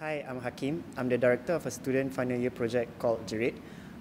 Hi, I'm Hakim. I'm the director of a student final year project called Jerit.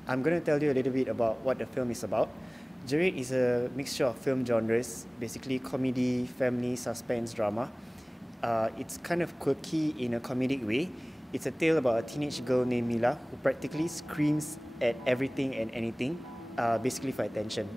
I'm going to tell you a little bit about what the film is about. Jerit is a mixture of film genres, basically comedy, family, suspense, drama. Uh, it's kind of quirky in a comedic way. It's a tale about a teenage girl named Mila who practically screams at everything and anything, uh, basically for attention.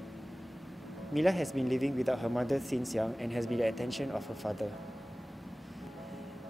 Mila has been living without her mother since young and has been the attention of her father.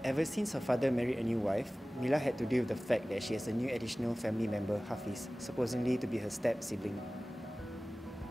Ever since her father married a new wife, Mila had to deal with the fact that she has a new additional family member, Hafiz, supposedly to be her step sibling.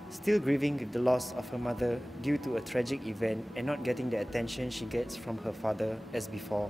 Still grieving with the loss of her mother due to a tragic event and not getting the attention she gets from her father as before,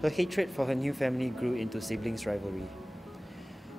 her hatred for her new family grew into siblings' rivalry.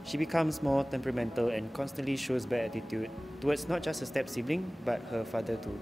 She becomes more temperamental and constantly shows bad attitude towards not just her step sibling, but her father too.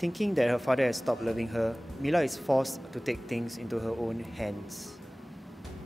Thinking that her father has stopped loving her, Mila is forced to take things into her own hands.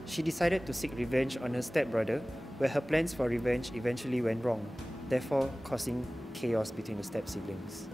She decided to seek revenge on her stepbrother, where her plans for revenge eventually went wrong, therefore causing chaos between the step siblings.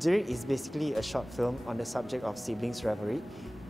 Jerit is basically a short film on the subject of siblings rivalry.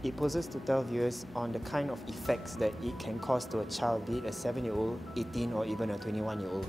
It poses to tell viewers on the kind of effects that it can cause to a child, be it a 7 year old, 18, or even a 21 year old.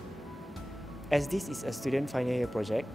As this is a student final year project,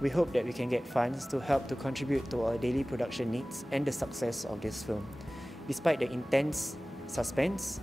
we hope that we can get funds to help to contribute to our daily production needs and the success of this film. Despite the intense suspense,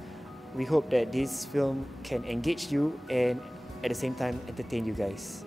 we hope that this film can engage you and at the same time entertain you guys.